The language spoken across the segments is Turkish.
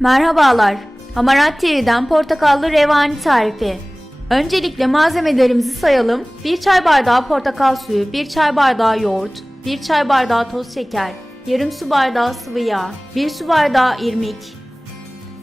Merhabalar. Hamarat TV'den portakallı revani tarifi. Öncelikle malzemelerimizi sayalım. 1 çay bardağı portakal suyu, 1 çay bardağı yoğurt, 1 çay bardağı toz şeker, yarım su bardağı sıvı yağ, 1 su bardağı irmik,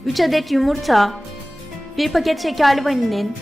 3 adet yumurta, 1 paket şekerli vanilin,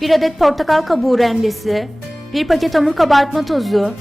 1 adet portakal kabuğu rendesi, 1 paket hamur kabartma tozu,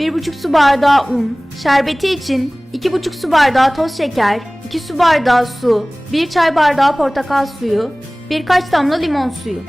1,5 su bardağı un, şerbeti için 2,5 su bardağı toz şeker, 2 su bardağı su, 1 çay bardağı portakal suyu, birkaç damla limon suyu.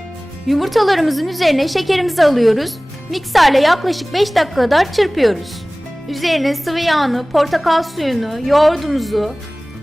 Yumurtalarımızın üzerine şekerimizi alıyoruz. Mikserle yaklaşık 5 dakika kadar çırpıyoruz. Üzerine sıvı yağını, portakal suyunu, yoğurdumuzu,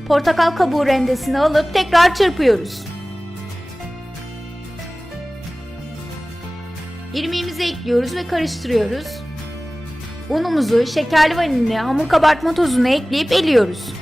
portakal kabuğu rendesini alıp tekrar çırpıyoruz. İrmiğimizi ekliyoruz ve karıştırıyoruz. Unumuzu, şekerli vanilini, hamur kabartma tozunu ekleyip eliyoruz.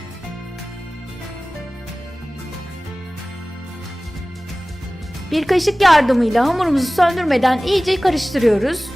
Bir kaşık yardımıyla hamurumuzu söndürmeden iyice karıştırıyoruz.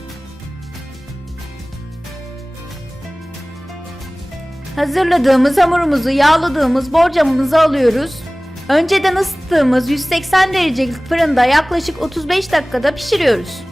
Hazırladığımız hamurumuzu yağladığımız borcamımıza alıyoruz. Önceden ısıttığımız 180 derecelik fırında yaklaşık 35 dakikada pişiriyoruz.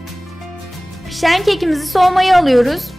Pişen kekimizi soğumaya alıyoruz.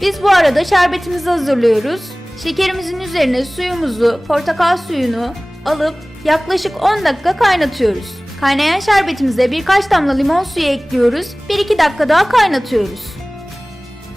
Biz bu arada şerbetimizi hazırlıyoruz. Şekerimizin üzerine suyumuzu, portakal suyunu alıp yaklaşık 10 dakika kaynatıyoruz. Kaynayan şerbetimize birkaç damla limon suyu ekliyoruz. 1-2 dakika daha kaynatıyoruz.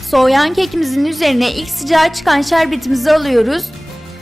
Soğuyan kekimizin üzerine ilk sıcağı çıkan şerbetimizi alıyoruz.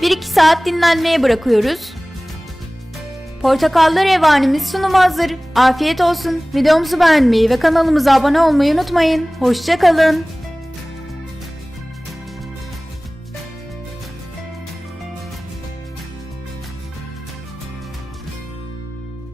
1-2 saat dinlenmeye bırakıyoruz. Portakallı revanimiz sunuma hazır. Afiyet olsun. Videomuzu beğenmeyi ve kanalımıza abone olmayı unutmayın. Hoşçakalın.